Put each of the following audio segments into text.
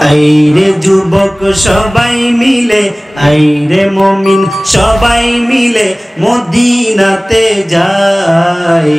আইরে যুবক সবাই মিলে, আইরে মমিন সবাই মিলে মদিনাতে যাই।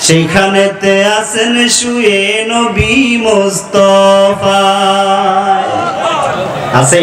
সেখানেতে আসেন শুয়ে নবী মোস্তফা। আছে?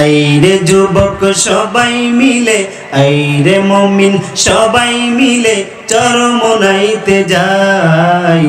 আইরে যুবক সবাই মিলে, আইরে মমিন সবাই মিলে চরমনাইতে যাই।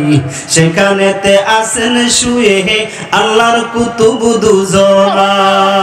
সেখানেতে আসেন শুয়ে হে আল্লাহর কুতুব দুজনাই।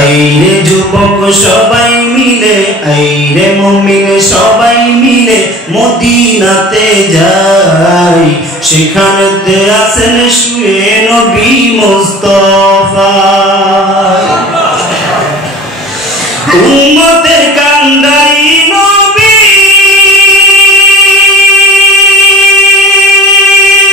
আইরে যুবক সবাই মিলে, আইরে মমিন সবাই মিলে মদিনাতে যাই। সেখানেতে আসেন শুয়ে নবী মুস্তফা।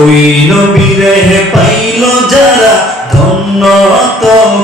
ওই নবীর পাইল যারা ধন্য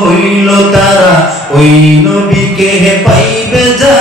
হইল তারা। ওই নবীকে পাইবে যারা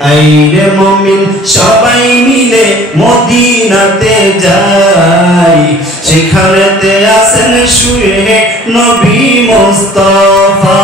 আইরে মমিন সবাই মিলে মদিনাতে যাই সেখানেতে আসেন শুয়ে নবী মোস্তফা।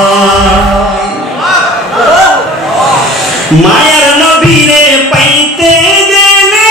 মায়ার নবীরে পাইতে গেলে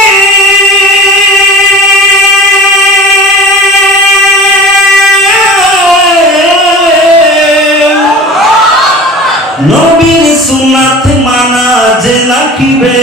নবীর মানা নাকিবে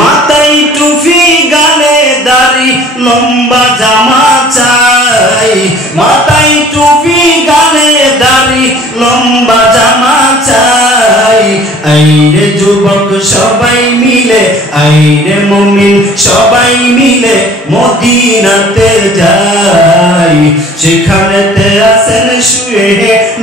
মাথায় টুপি, গালে দাড়ি, লম্বা জামা চাই। মাথায় টুপি, গালে দাড়ি, লম্বা জামা চাই। আইরে যুবক সবাই মিলে আইরে মমিন সবাই মিলে মদিনাতে যাই। সেখানেতে আসেন শুয়ে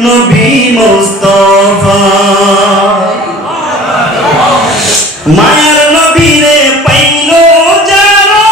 নবী মোস্তফা। মায়ার নবীরে পাইল যারা।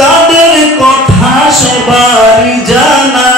তাদের কথা সবার জানা।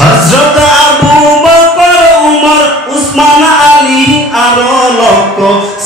হযরত আবু বকর, উমর, উসমান, আলী, আরও লক্ষ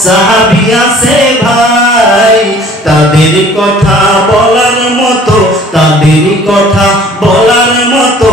সাহাবী আছে ভাই। তাদের কথা বলার মতো, তাদের কথা বলার মতো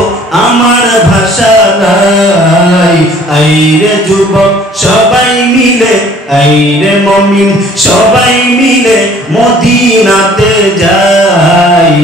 আমার ভাষা নাই। আইরে যুবক, সবাই মিলে আইরে মমিন, সবাই মিলে মদিনাতে যাই।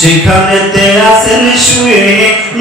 সেখানেতে আসেন শুয়ে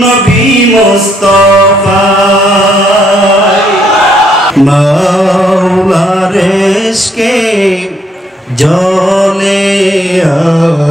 নবী মোস্তফা। মাওলারেশকে জলে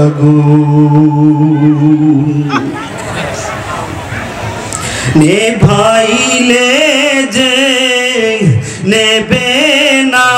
আগুন নেভাইলে যে নেবে না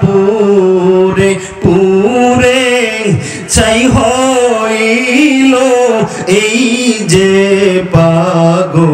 পুরে পুরে চাই হইল এই যে পাগো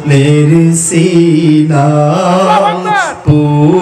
পাগলের সিনা। পুরে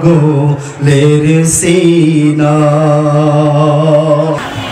পাগলের সিনা।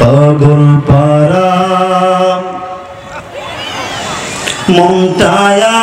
পাগল পারা মমতায়া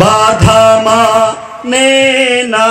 বাধা মানে না।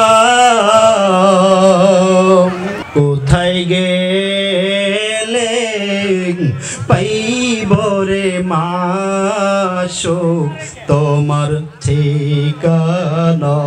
কোথায় গেলে পাইব রে তোমার ঠিকানা।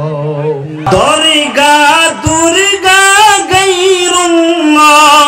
দরিগা, দুর্গা গাইরুল্লাহ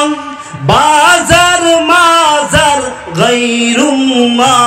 বাজার, মাজার গাইরুল্লাহ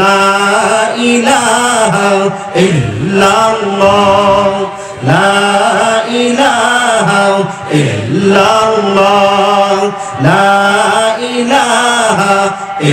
লা ইলাহা ইল্লাল্লাহ, লা ইলাহা ইল্লাল্লাহ, লা ইলাহা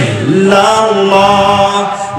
ইল্লাল্লাহ,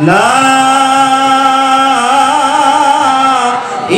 লা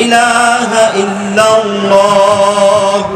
ইলাহা ইল্লাল্লাহ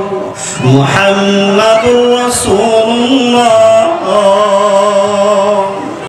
মুহাম্মাদুর রাসূলুল্লাহ।